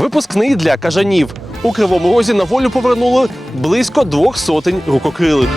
Випускний для кажанів. У Кривому Розі на волю повернули близько двох сотень рукокрилих.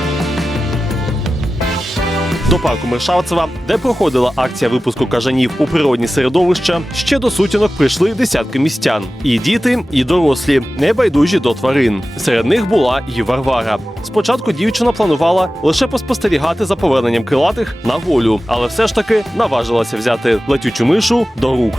До парку Мершавцева, де проходила акція випуску кажанів у природні середовища, ще до сутінок прийшли десятки містян. І діти, і дорослі, небайдужі до тварин. Серед них була і Варвара. Спочатку дівчина планувала лише поспостерігати за поверненням крилатих на волю, але все ж таки наважилася взяти летючу мишу до рук.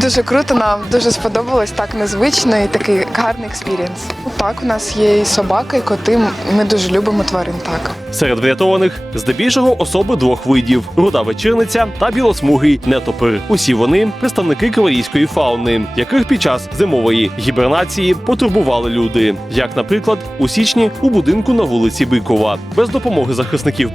Дуже круто, нам дуже сподобалось, так незвично і такий гарний експірієнс. Так, у нас є і собака, і коти. Ми дуже любимо тварин. Так. Серед врятованих здебільшого особи двох видів: руда вечірниця та білосмугий нетопир. Усі вони представники кавалійської фауни, яких під час зимової гібернації потурбували люди. Як, наприклад, у січні у будинку на вулиці Бикова. Без допомоги захисників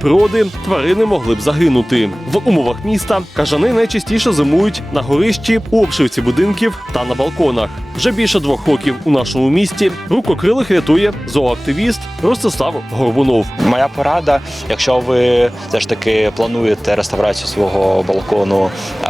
природи тварини могли б загинути. В умовах міста кажани найчастіше зимують на горищі, у обшивці будинків та на балконах. Вже більше двох років у нашому місті рукокрилих рятує зооактивіст Ростислав Горбунов. Моя порада, якщо ви все ж таки плануєте реставрацію свого балкону е,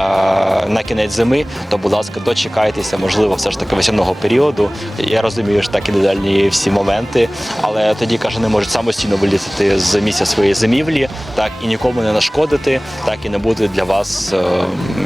на кінець зими, то будь ласка, дочекайтеся, можливо, все ж таки весняного періоду. Я розумію, що так індивідуальні всі моменти, але тоді каже, не можуть самостійно вилізти з місця своєї зимівлі, так і нікому не нашкодити, так і не бути для вас е,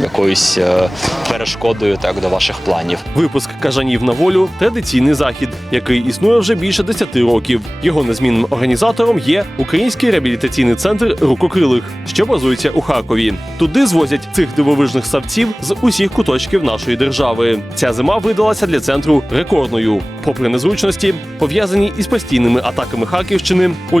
якоюсь е, перешкодою так до ваших планів. Випуск кажанів на волю традиційний захід, який існує вже більше 10 років. Його незмінним організатором є Український реабілітаційний центр рукокрилих, що базується у Харкові. Туди звозять цих дивовижних савців з усіх куточків нашої держави. Ця зима видалася для центру рекордною. Попри незручності, пов'язані із постійними атаками Харківщини, у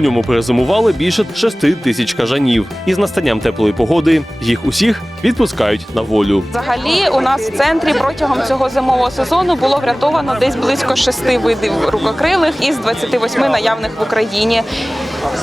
ньому перезимували більше 6 тисяч кажанів. І з настанням теплої погоди їх усіх відпускають на волю. Взагалі, у нас в центрі протягом цього зимового сезону було врятовано десь близько шести видів рукокрилих із 28 наявних в Україні.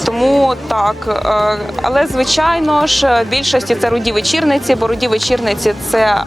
Тому так, е, але звичайно ж, більшості це руді вечірниці, бо руді вечірниці це.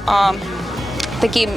Такі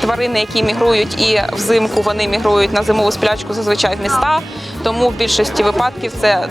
тварини, які мігрують і взимку вони мігрують на зимову сплячку зазвичай в міста. Тому в більшості випадків це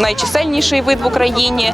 найчисельніший вид в Україні,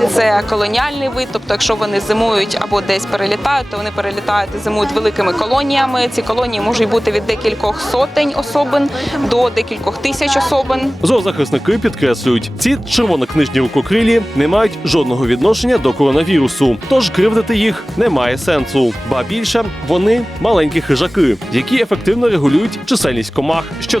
це колоніальний вид. Тобто, якщо вони зимують або десь перелітають, то вони перелітають і зимують великими колоніями. Ці колонії можуть бути від декількох сотень особин до декількох тисяч особин. Зоозахисники підкреслюють, ці червонокнижні рукокрилі не мають жодного відношення до коронавірусу, тож кривдити їх немає сенсу. Ба більше вони маленькі хижаки, які ефективно регулюють чисельність комах, що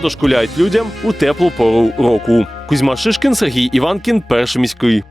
дошкуляють людям у теплу року. Кузьма Шишкін, Сергій Іванкін, перший міський.